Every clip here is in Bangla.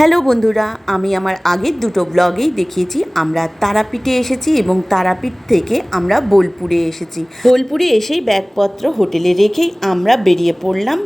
হ্যালো বন্ধুরা, আমি আমার আগের দুটো ব্লগেই দেখিয়েছি। আমরা তারাপীঠে এসেছি এবং তারাপীঠ থেকে আমরা বোলপুরে এসেছি। বোলপুরে এসেই ব্যাগপত্র হোটেলে রেখেই আমরা বেরিয়ে পড়লাম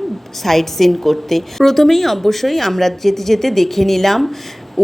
সাইট সিন করতে। প্রথমেই অবশ্যই আমরা যেতে যেতে দেখে নিলাম,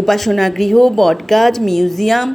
উপাসনা গৃহ, বটগাছ মিউজিয়াম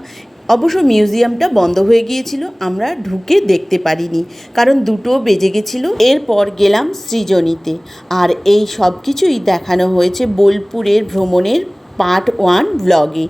অবশ্য মিউজিয়ামটা বন্ধ হয়ে গিয়েছিল, আমরা ঢুকে দেখতে পারিনি, কারণ দুটো বেজে গেছিল। এরপর গেলাম সৃজনীতে, আর এই সব কিছুই দেখানো হয়েছে বোলপুরের ভ্রমণের পার্ট ওয়ান ব্লগে।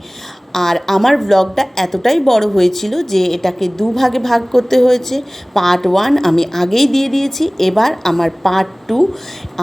আর আমার ব্লগটা এতটাই বড় হয়েছিল যে এটাকে দু ভাগে ভাগ করতে হয়েছে। পার্ট ওয়ান আমি আগেই দিয়ে দিয়েছি, এবার আমার পার্ট টু,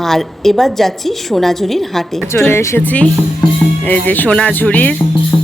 আর এবার যাচ্ছি সোনাঝুরির হাটে। চলে এসেছি এই যে সোনাঝুরির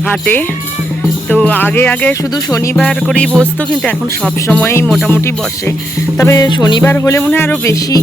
হাটে। তো আগে আগে শুধু শনিবার করেই বসতো, কিন্তু এখন সব সময়ই মোটামুটি বসে। তবে শনিবার হলে মনে হয় আরও বেশি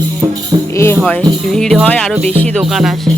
এ হয়, ভিড় হয় আরও বেশি দোকান আসে।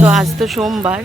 তো আজ তো সোমবার।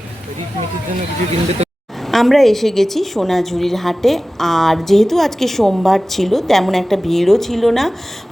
আমরা এসে গেছি সোনাঝুরির হাটে। আর যেহেতু আজকে সোমবার ছিল, তেমন একটা ভিড়ও ছিল না।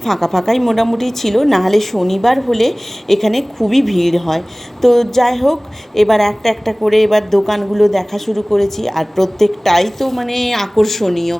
ফাঁকা ফাঁকাই মোটামুটি ছিল নাহলে শনিবার হলে এখানে খুবই ভিড় হয়। তো যাই হোক, এবার একটা একটা করে এবার দোকানগুলো দেখা শুরু করেছি। আর প্রত্যেকটাই তো মানে আকর্ষণীয়।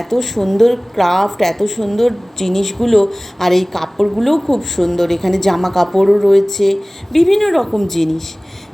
এত সুন্দর ক্রাফট এত সুন্দর জিনিসগুলো। আর এই কাপড়গুলোও খুব সুন্দর। এখানে জামা কাপড়ও রয়েছে। বিভিন্ন রকম জিনিস।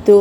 তো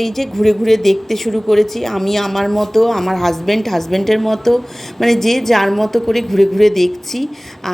এই যে ঘুরে ঘুরে দেখতে শুরু করেছি আমি আমার মতো আমার হাজব্যান্ড হাজব্যান্ডের মতো মানে যে যার মতো করে ঘুরে ঘুরে দেখছি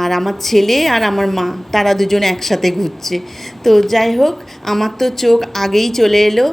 আর আমার ছেলে আর আমার মা তারা দুজন একসাথে ঘুরছে। তো যাই হোক আমার তো চোখ আগেই চলে এলো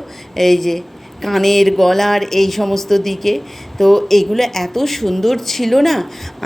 এই যে কানের গলার এই সমস্ত দিকে। তো এগুলো এত সুন্দর ছিল না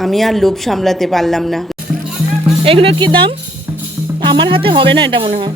আমি আর লোভ সামলাতে পারলাম না। এগুলো কি দাম? আমার হাতে হবে না এটা মনে হয়।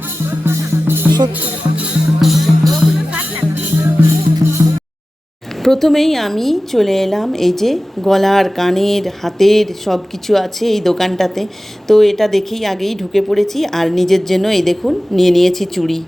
প্রথমেই আমি চলে এলাম এই যে গলার, কানের, হাতের সব কিছু আছে এই দোকানটাতে। তো এটা দেখেই আগেই ঢুকে পড়েছি আর নিজের জন্য এই দেখুন নিয়ে নিয়েছি চুড়ি।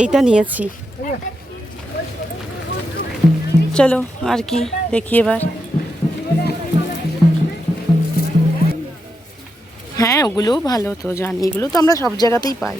এইটা নিয়েছি। চলো আর কি দেখি এবার। হ্যাঁ ওগুলোও ভালো তো জানি। এগুলো তো আমরা সব জায়গাতেই পাই।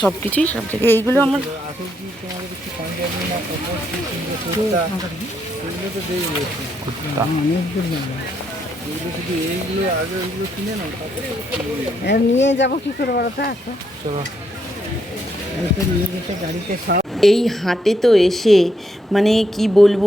সব কিছুই সব জায়গায়। এইগুলো আমার নিয়ে যাব কি করে বলো তো এই হাটে তো এসে মানে কি বলব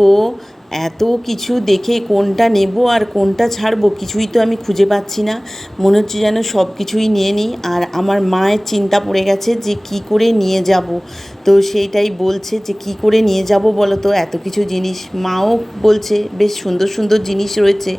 এত কিছু দেখে কোনটা নেব আর কোনটা ছাড়বো কিছুই তো আমি খুঁজে পাচ্ছি না। মনে হচ্ছে যেন সব কিছুই নিয়ে নিই। আর আমার মায়ের চিন্তা পড়ে গেছে যে কি করে নিয়ে যাব। তো সেইটাই বলছে যে কি করে নিয়ে যাব বলো তো? এত কিছু জিনিস মাও বলছে, বেশ সুন্দর সুন্দর জিনিস রয়েছে।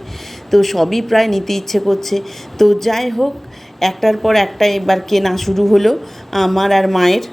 তো সবই প্রায় নিতে ইচ্ছে করছে। তো যাই হোক, একটার পর একটা এবার কেনা শুরু হলো আমার আর মায়ের।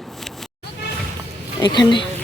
এখানে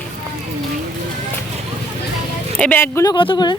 এই ব্যাগগুলো কত করে?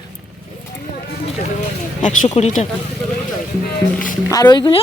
একশো কুড়ি টাকা। আর ওইগুলো?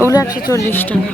ওগুলো একশো চল্লিশ টাকা।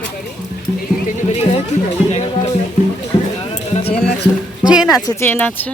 চেন আছে। চেন আছে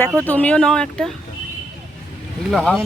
দেখো তুমিও নাও একটা।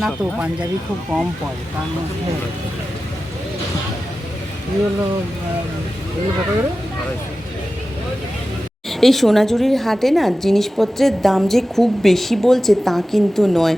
না তো পাঞ্জাবি খুব কম পড়ে তার মধ্যে এগুলো এই সোনাঝুরির হাটে না জিনিসপত্রের দাম যে খুব বেশি বলছে তা কিন্তু নয়।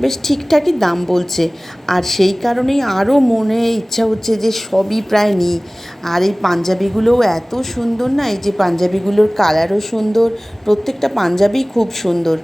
বেশ ঠিকঠাকই দাম বলছে। আর সেই কারণেই আরও মনে ইচ্ছা হচ্ছে যে সবই প্রায় নিই। আর এই পাঞ্জাবিগুলোও এত সুন্দর না, এই যে পাঞ্জাবিগুলোর কালারও সুন্দর, প্রত্যেকটা পাঞ্জাবি খুব সুন্দর।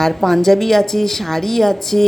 আর পাঞ্জাবি আছে, শাড়ি আছে,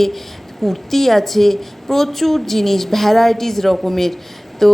কুর্তি আছে, প্রচুর জিনিস ভ্যারাইটিস রকমের। তো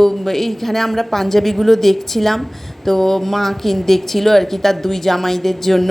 এইখানে আমরা পাঞ্জাবিগুলো দেখছিলাম। তো মা কিন, দেখছিল আর কি তার দুই জামাইদের জন্য।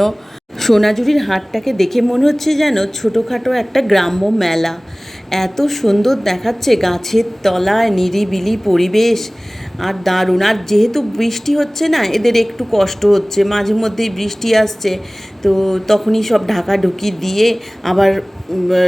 সোনাঝুরির হাটটাকে দেখে মনে হচ্ছে যেন ছোটোখাটো একটা গ্রাম্য মেলা। এত সুন্দর দেখাচ্ছে গাছের তলায় নিরিবিলি পরিবেশ। আর দারুণ, আর যেহেতু বৃষ্টি হচ্ছে না, এদের একটু কষ্ট হচ্ছে, মাঝে মধ্যেই বৃষ্টি আসছে। তো তখনই সব ঢাকা ঢুকি দিয়ে আবার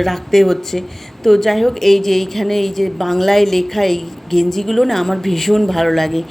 রাখতে হচ্ছে। তো যাই হোক, এই যে এইখানে এই যে বাংলায় লেখা এই গেঞ্জিগুলো না আমার ভীষণ ভালো লাগে।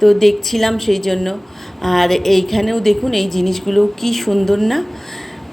তো দেখছিলাম সেই জন্য। আর এইখানেও দেখুন এই জিনিসগুলো কি সুন্দর না?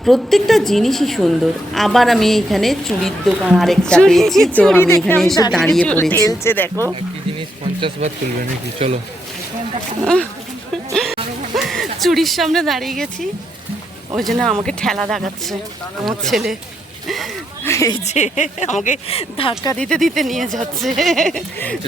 প্রত্যেকটা জিনিসই সুন্দর। আবার আমি এখানে চুড়ির দোকান আরেকটা পেয়েছি তো আমি এখানে এসে দাঁড়িয়ে পড়েছি। দেখো। জিনিস? পঞ্চাশ বার চলবে নাকি? চলো। চুরির সামনে দাঁড়িয়ে গেছি। ওই জন্য আমাকে ঠেলা দেখাচ্ছে আমার ছেলে। এই যে আমাকে ধাক্কা দিতে দিতে নিয়ে যাচ্ছে।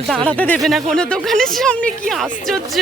দাঁড়াতে দেবে না কোনো দোকানের সামনে কি আশ্চর্য।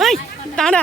ভাই দাঁড়া।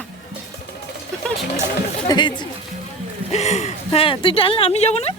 হ্যাঁ তুই টানলে আমি যাব না?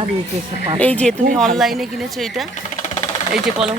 আর এই যে তুমি অনলাইনে কিনেছো এটা? এই যে কলম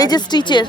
এই যে স্টিচের।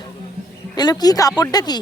এলো কি কাপড়টা কি?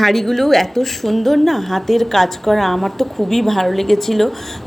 শাড়িগুলো এত সুন্দর না হাতের কাজ করা, আমার তো খুবই ভালো লেগেছিল।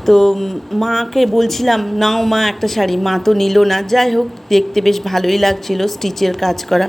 তো মাকে বলছিলাম, নাও মা একটা শাড়ি। মা তো নিল না। যাই হোক, দেখতে বেশ ভালোই লাগছিল স্টিচের কাজ করা।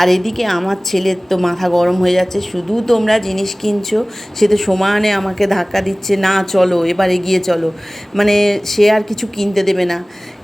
আর এদিকে আমার ছেলের তো মাথা গরম হয়ে যাচ্ছে। শুধু তোমরা জিনিস কিনছো, সে তো সমানে আমাকে ধাক্কা দিচ্ছে। না, চলো, এবার এগিয়ে চলো। মানে সে আর কিছু কিনতে দেবে না।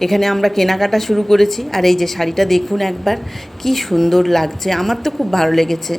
এখানে আমরা কেনাকাটা শুরু করেছি। আর এই যে শাড়িটা দেখুন একবার, কি সুন্দর লাগছে। আমার তো খুব ভালো লেগেছে।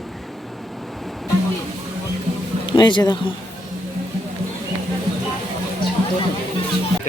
এই যে দেখো।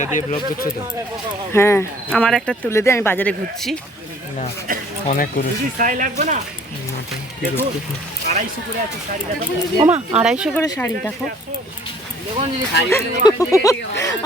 দিয়ে হ্যাঁ আমার একটা তুলে দে আমি বাজারে ঘুরছি। না অনেক ওমা আড়াইশো করে শাড়ি দেখো।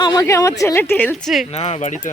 আমাকে আমার ছেলে ঠেলছে। না বাড়িতে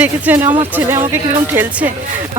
দেখেছেন আমার ছেলে আমাকে কীরকম ঠেলছে?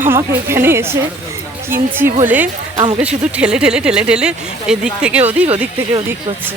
আমাকে এখানে এসে কিনছি বলে আমাকে শুধু ঠেলে ঠেলে ঠেলে ঠেলে এদিক থেকে ওদিক ওদিক থেকে ওদিক করছে।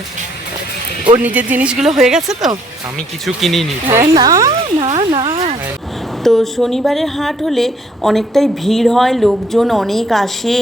ওর নিজের জিনিসগুলো হয়ে গেছে তো? আমি কিছু কিনিনি। হ্যাঁ না না না। তো শনিবারের হাট হলে অনেকটাই ভিড় হয় লোকজন অনেক আসে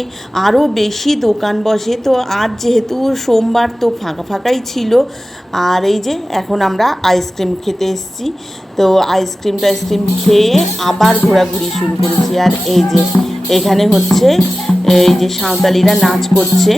আরও বেশি দোকান বসে। তো আজ যেহেতু সোমবার তো ফাঁকা ফাঁকাই ছিল আর এই যে এখন আমরা আইসক্রিম খেতে এসেছি। তো আইসক্রিম টাইসক্রিম খেয়ে আবার ঘোরাঘুরি শুরু করেছি আর এই যে এখানে হচ্ছে এই যে সাঁওতালিরা নাচ করছে।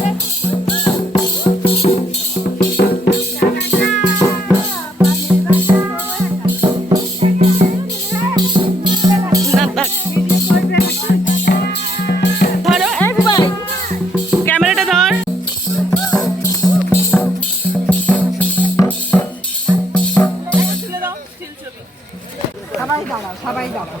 সবাই দাঁড়াও সবাই দাঁড়াও।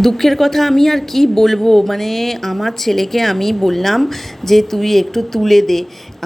দুঃখের কথা আমি আর কি বলব? মানে আমার ছেলেকে আমি বললাম যে, তুই একটু তুলে দে।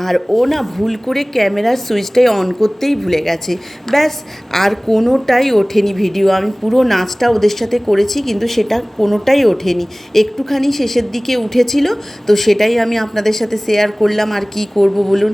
আর ও না ভুল করে ক্যামেরার সুইচটাই অন করতেই ভুলে গেছে। ব্যাস, আর কোনোটাই ওঠেনি ভিডিও। আমি পুরো নাচটা ওদের সাথে করেছি, কিন্তু সেটা কোনোটাই ওঠেনি। একটুখানি শেষের দিকে উঠেছিল, তো সেটাই আমি আপনাদের সাথে শেয়ার করলাম আর কি করব বলুন।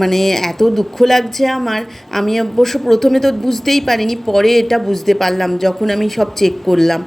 মানে এত দুঃখ লাগছে আমার। আমি অবশ্য প্রথমে তো বুঝতেই পারিনি, পরে এটা বুঝতে পারলাম যখন আমি সব চেক করলাম।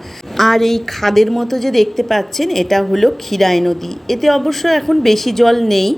আর এই খাদের মতো যে দেখতে পাচ্ছেন, এটা হলো ক্ষীরাই নদী। এতে অবশ্য এখন বেশি জল নেই।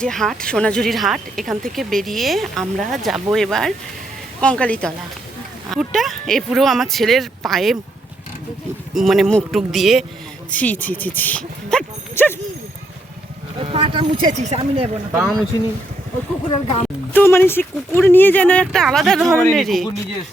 যে হাট সোনাঝুরির হাট এখান থেকে বেরিয়ে আমরা যাব এবার কঙ্কালীতলা। পুকুরটা এ পুরো আমার ছেলের পায়ে মানে মুখটুক দিয়ে ছি ছি ছি ছি। পাটা মুছেছিস আমি নেব না পা মুছিনি। কুকুরের গাম। তো মানে সে কুকুর নিয়ে যেন একটা আলাদা ধরনের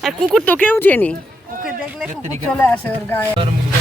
আর কুকুর তোকেও চেনে। ওকে দেখলে কুকুর চলে আসে ওর গায়ে।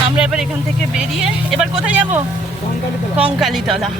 আমরা এবার এখান থেকে বেরিয়ে এবার কোথায় যাব? কঙ্কালীতলা।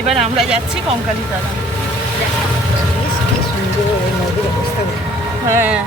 এবার আমরা যাচ্ছি কঙ্কালীতলা। হ্যাঁ।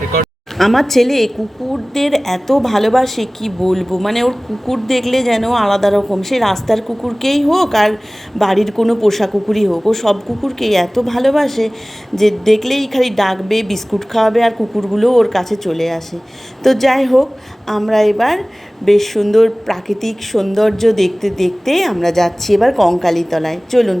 আমার ছেলে কুকুরদের এত ভালোবাসে, কি বলব? মানে ওর কুকুর দেখলে যেন আলাদা রকম। সে রাস্তার কুকুরকেই হোক আর বাড়ির কোনো পোষা কুকুরই হোক, ও সব কুকুরকেই এত ভালোবাসে যে দেখলেই খালি ডাকবে, বিস্কুট খাওয়াবে আর কুকুরগুলো ওর কাছে চলে আসে। তো যাই হোক, আমরা এবার বেশ সুন্দর প্রাকৃতিক সৌন্দর্য দেখতে দেখতে আমরা যাচ্ছি এবার কঙ্কালীতলায়। চলুন,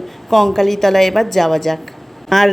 কঙ্কালীতলায় এবার যাওয়া যাক। আর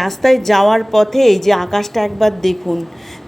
রাস্তায় যাওয়ার পথে এই যে আকাশটা একবার দেখুন,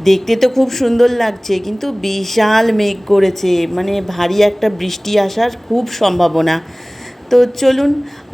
দেখতে তো খুব সুন্দর লাগছে, কিন্তু বিশাল মেঘ করেছে মানে ভারী একটা বৃষ্টি আসার খুব সম্ভাবনা। তো চলুন,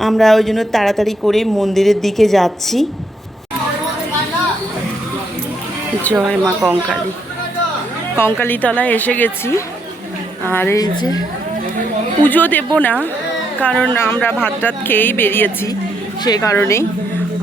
আমরা ওই জন্য তাড়াতাড়ি করে মন্দিরের দিকে যাচ্ছি। জয় মা কঙ্কালী। কঙ্কালীতলায় এসে গেছি। আর এই যে পুজো দেব না, কারণ আমরা ভাত খেয়েই বেরিয়েছি, সে কারণেই।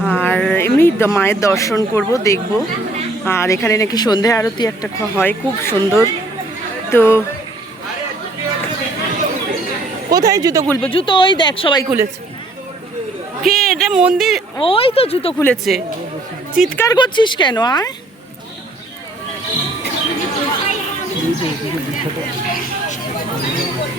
আর এমনি মায়ের দর্শন করব, দেখব। আর এখানে নাকি সন্ধে আরতি একটা হয়, খুব সুন্দর। তো কোথায় জুতো খুলবো? জুতো ওই দেখ, সবাই খুলেছে। কে? এটা মন্দির? ওই তো জুতো খুলেছে। চিৎকার করছিস কেন, আয়।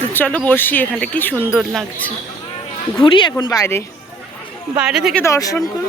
তো চলো বসি এখানটা, কি সুন্দর লাগছে। ঘুরি এখন বাইরে। বাইরে থেকে দর্শন করি।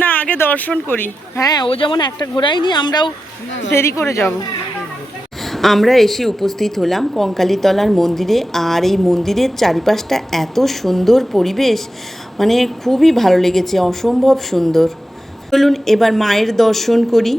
না, আগে দর্শন করি। হ্যাঁ ও যেমন একটা ঘোরাইনি আমরাও দেরি করে যাব। আমরা এসে উপস্থিত হলাম কঙ্কালীতলার মন্দিরে, আর এই মন্দিরের চারিপাশটা এত সুন্দর পরিবেশ মানে খুবই ভালো লেগেছে, অসম্ভব সুন্দর। চলুন এবার মায়ের দর্শন করি।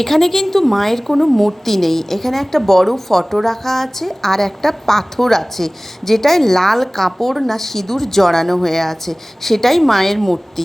এখানে কিন্তু মায়ের কোনো মূর্তি নেই। এখানে একটা বড় ফটো রাখা আছে আর একটা পাথর আছে, যেটায় লাল কাপড় না সিঁদুর জড়ানো হয়ে আছে। সেটাই মায়ের মূর্তি।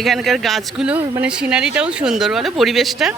এখানকার গাছগুলো মানে সিনারিটাও সুন্দর, বলো পরিবেশটা?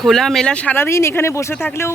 খোলা মেলা সারাদিন এখানে বসে থাকলেও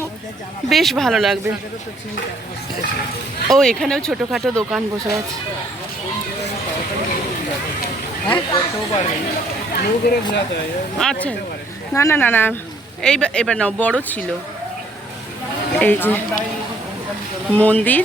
বেশ ভালো লাগবে। ও, এখানেও ছোটোখাটো দোকান বসে আছে। আচ্ছা। না না না না। এইবার এবার নাও, বড় ছিল। এই যে মন্দির।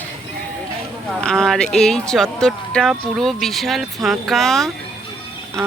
আর এই চত্বরটা পুরো বিশাল ফাঁকা।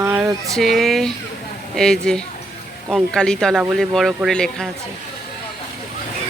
আর হচ্ছে এই যে কঙ্কালীতলা বলে বড় করে লেখা আছে।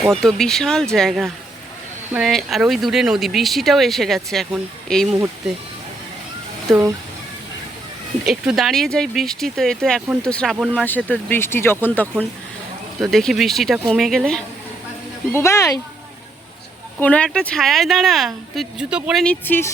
কত বিশাল জায়গা। মানে আর ওই দূরে নদী, বৃষ্টিটাও এসে গেছে এখন এই মুহূর্তে। তো একটু দাঁড়িয়ে যাই বৃষ্টি তো এ তো এখন তো শ্রাবণ মাসে তো বৃষ্টি যখন তখন। তো দেখি বৃষ্টিটা কমে গেলে। বুবাই কোনো একটা ছায়ায় দাঁড়া তুই জুতো পরে নিচ্ছিস।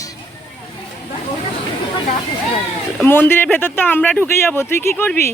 মন্দিরের ভেতর তো আমরা ঢুকে যাব তুই কি করবি?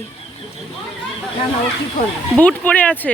বুট পরে আছে।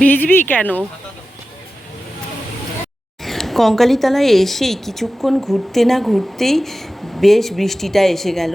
ভিজবি কেন? কঙ্কালীতলায় এসেই কিছুক্ষণ ঘুরতে না ঘুরতেই বেশ বৃষ্টিটা এসে গেল।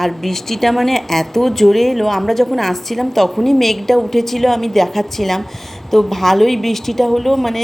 আর বৃষ্টিটা মানে এত জোরে এলো, আমরা যখন আসছিলাম তখনই মেঘটা উঠেছিল, আমি দেখাচ্ছিলাম। তো ভালোই বৃষ্টিটা হলো মানে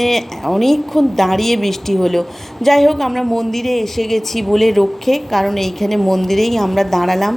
অনেকক্ষণ দাঁড়িয়ে বৃষ্টি হলো। যাই হোক, আমরা মন্দিরে এসে গেছি বলে রক্ষে, কারণ এইখানে মন্দিরেই আমরা দাঁড়ালাম।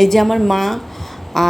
এই যে আমার মা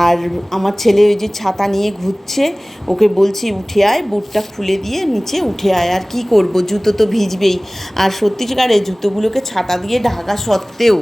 আর আমার ছেলে ওই যে ছাতা নিয়ে ঘুরছে, ওকে বলছি উঠে আয় বুটটা খুলে দিয়ে নিচে উঠে আয়, আর কি করব? জুতো তো ভিজবেই। আর সত্যিকারে জুতোগুলোকে ছাতা দিয়ে ঢাকা সত্ত্বেও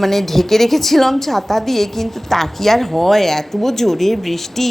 মানে ঢেকে রেখেছিলাম ছাতা দিয়ে, কিন্তু তা কি আর হয়? এত জোরে বৃষ্টি,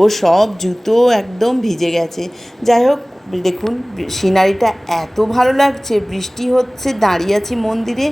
ও সব জুতো একদম ভিজে গেছে। যাই হোক, দেখুন, সিনারিটা এত ভালো লাগছে, বৃষ্টি হচ্ছে, দাঁড়িয়ে আছি মন্দিরে,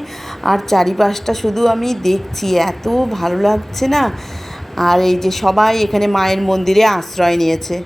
আর চারিপাশটা শুধু আমি দেখছি, এত ভালো লাগছে না। আর এই যে সবাই এখানে মায়ের মন্দিরে আশ্রয় নিয়েছে।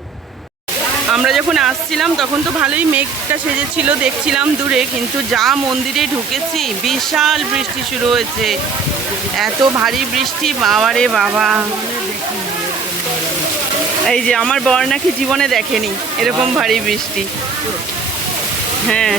আমরা যখন আসছিলাম, তখন তো ভালোই মেঘটা সেজেছিল, দেখছিলাম দূরে, কিন্তু যা মন্দিরে ঢুকেছি, বিশাল বৃষ্টি শুরু হয়েছে। এত ভারী বৃষ্টি, বাবারে বাবা। এই যে আমার বর নাকি জীবনে দেখেনি এরকম ভারী বৃষ্টি। হ্যাঁ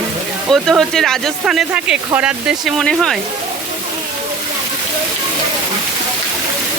ও তো হচ্ছে রাজস্থানে থাকে, খরার দেশে মনে হয়।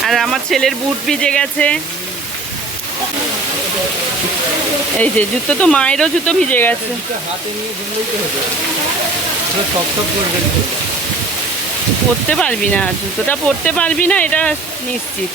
আর আমার ছেলের বুট ভিজে গেছে। এই যে, জুতো তো মায়েরও জুতো ভিজে গেছে। পরতে পারবি না, জুতোটা পরতে পারবি না, এটা নিশ্চিত।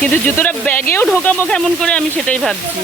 কিন্তু জুতোটা ব্যাগেও ঢোকাবো কেমন করে আমি সেটাই ভাবছি।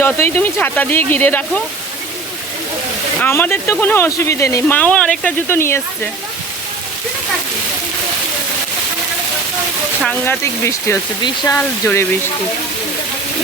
যতই তুমি ছাতা দিয়ে ঘিরে রাখো আমাদের তো কোনো অসুবিধে নেই। মাও আরেকটা জুতো নিয়ে এসছে। সাংঘাতিক বৃষ্টি হচ্ছে, বিশাল জোরে বৃষ্টি।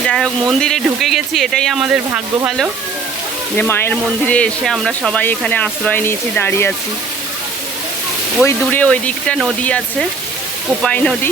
যাই হোক, মন্দিরে ঢুকে গেছি, এটাই আমাদের ভাগ্য ভালো। যে মায়ের মন্দিরে এসে আমরা সবাই এখানে আশ্রয় নিয়েছি, দাঁড়িয়ে আছি। ওই দূরে ওই দিকটা নদী আছে, কোপাই নদী।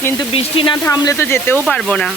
কিন্তু বৃষ্টি না থামলে তো যেতেও পারব না।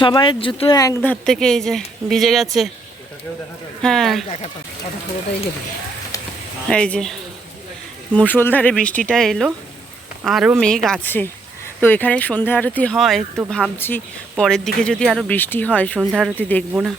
সবাইয়ের জুতো এক ধার থেকে এই যে ভিজে গেছে। হ্যাঁ। এই যে মুষলধারে বৃষ্টিটা এলো আরও মেঘ আছে। তো এখানে সন্ধ্যা আরতি হয়, তো ভাবছি পরের দিকে যদি আরও বৃষ্টি হয়, সন্ধ্যা আরতি দেখব না,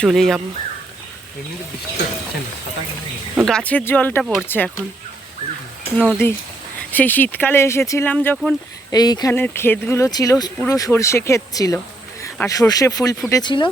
চলে যাব। গাছের জলটা পড়ছে এখন, নদী। সেই শীতকালে এসেছিলাম যখন, এইখানের ক্ষেতগুলো ছিল, পুরো সর্ষে ক্ষেত ছিল। আর সর্ষে ফুল ফুটেছিল।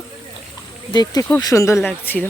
দেখতে খুব সুন্দর লাগছিল।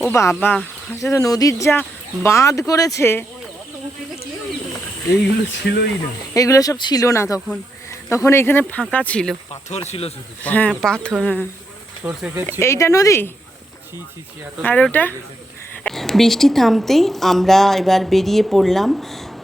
ও বাবা আচ্ছা তো নদীর যা বাঁধ করেছে। এইগুলো ছিলই না। এগুলো সব ছিল না তখন। তখন এখানে ফাঁকা ছিল। পাথর ছিল শুধু হ্যাঁ পাথর হ্যাঁ। এইটা নদী? ছি ছি ছি এত আর ওটা? বৃষ্টি থামতেই আমরা এবার বেরিয়ে পড়লাম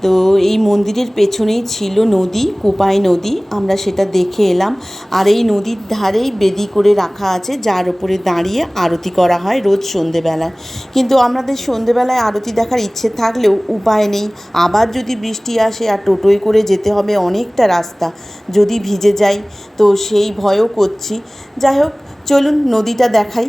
তো এই মন্দিরের পেছনেই ছিল নদী কোপাই নদী। আমরা সেটা দেখে এলাম। আর এই নদীর ধারেই বেদি করে রাখা আছে যার উপরে দাঁড়িয়ে আরতি করা হয় রোজ সন্ধেবেলায়। কিন্তু আমাদের সন্ধেবেলায় আরতি দেখার ইচ্ছে থাকলেও উপায় নেই। আবার যদি বৃষ্টি আসে আর টোটোয় করে যেতে হবে অনেকটা রাস্তা যদি ভিজে যাই তো সেই ভয়ও করছি। যাই হোক চলুন নদীটা দেখাই।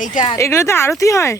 এইটা এগুলো তো আরতি হয়।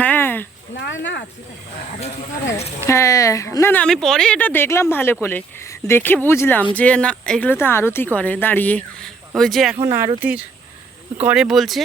হ্যাঁ। না না হ্যাঁ না না আমি পরে এটা দেখলাম ভালো করে। দেখে বুঝলাম যে না এগুলো তো আরতি করে দাঁড়িয়ে। ওই যে এখন আরতির করে বলছে।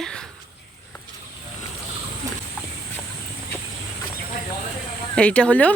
এইটা হলো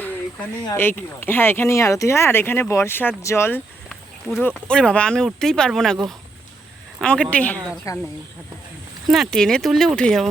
এই হ্যাঁ এখানেই আরতি হয় আর এখানে বর্ষার জল পুরো ওরে বাবা আমি উঠতেই পারব না গো। আমাকে টে না টেনে তুললে উঠে যাব।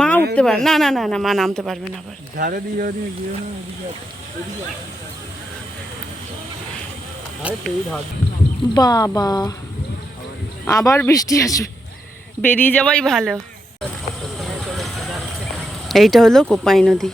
মা উঠতে পারে না না না না মা নামতে পারবে না আবার। বাবা আবার বৃষ্টি আসবে। বেরিয়ে যাওয়াই ভালো। এইটা হলো কোপাই নদী।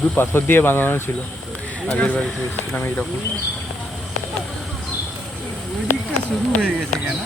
দু পাথর দিয়ে বানানো ছিল। আগের বাড়ি ছিলাম এইরকম। শুরু হয়ে গেছে কেন?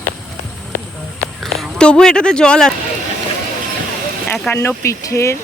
তবু এটাতে জল আছে একান্ন পিঠের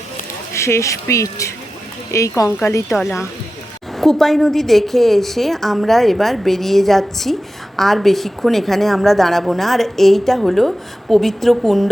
শেষ পিঠ, এই কঙ্কালিতলা। কুপাই নদী দেখে এসে আমরা এবার বেরিয়ে যাচ্ছি। আর বেশিক্ষণ এখানে আমরা দাঁড়াবো না। আর এইটা হলো পবিত্র কুণ্ড,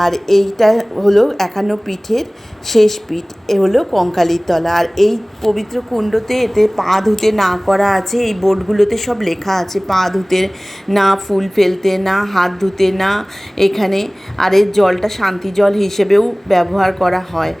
আর এইটা হলো একান্ন পিঠের শেষ পিঠ, এ হলো কঙ্কালির তলা। আর এই পবিত্র কুণ্ডতে এতে পা ধুতে না করা আছে, এই বোর্ডগুলোতে সব লেখা আছে, পা ধুতে না, ফুল ফেলতে না, হাত ধুতে না, এখানে। আর এর জলটা শান্তি জল হিসেবেও ব্যবহার করা হয়।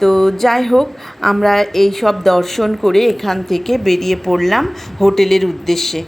তো যাই হোক, আমরা এই সব দর্শন করে এখান থেকে বেরিয়ে পড়লাম হোটেলের উদ্দেশ্যে।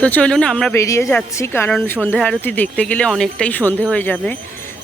তো চলুন আমরা বেরিয়ে যাচ্ছি, কারণ সন্ধে আরতি দেখতে গেলে অনেকটাই সন্ধে হয়ে যাবে।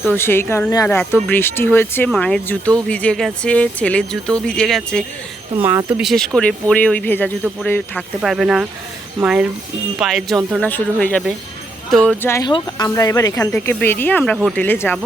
তো সেই কারণে আর এত বৃষ্টি হয়েছে, মায়ের জুতোও ভিজে গেছে, ছেলের জুতোও ভিজে গেছে। তো মা তো বিশেষ করে পরে ওই ভেজা জুতো পরে থাকতে পারবে না, মায়ের পায়ের যন্ত্রণা শুরু হয়ে যাবে। তো যাই হোক, আমরা এবার এখান থেকে বেরিয়ে আমরা হোটেলে যাব।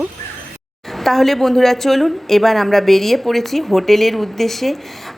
তাহলে বন্ধুরা চলুন, এবার আমরা বেরিয়ে পড়েছি হোটেলের উদ্দেশ্যে।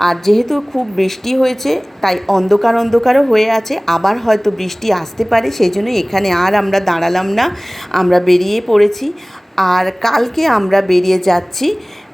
আর যেহেতু খুব বৃষ্টি হয়েছে, তাই অন্ধকার অন্ধকারও হয়ে আছে, আবার হয়তো বৃষ্টি আসতে পারে সেই জন্য এখানে আর আমরা দাঁড়ালাম না, আমরা বেরিয়ে পড়েছি। আর কালকে আমরা বেরিয়ে যাচ্ছি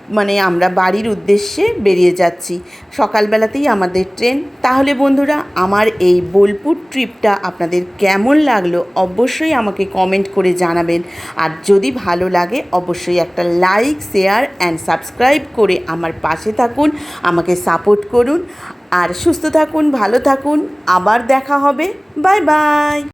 মানে আমরা বাড়ির উদ্দেশ্যে বেরিয়ে যাচ্ছি। সকালবেলাতেই আমাদের ট্রেন। তাহলে বন্ধুরা, আমার এই বোলপুর ট্রিপটা আপনাদের কেমন লাগল অবশ্যই আমাকে কমেন্ট করে জানাবেন। আর যদি ভালো লাগে, অবশ্যই একটা লাইক, শেয়ার অ্যান্ড সাবস্ক্রাইব করে আমার পাশে থাকুন, আমাকে সাপোর্ট করুন। আর সুস্থ থাকুন, ভালো থাকুন। আবার দেখা হবে। Bye bye.